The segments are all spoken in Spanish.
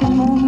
home.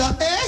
Lote.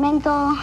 segmento.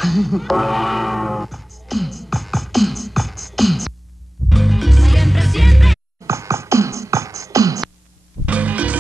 Siempre, siempre.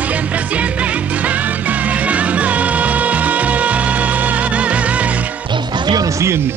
Siempre, siempre.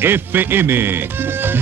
FM.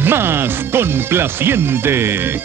Más complaciente.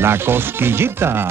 La cosquillita.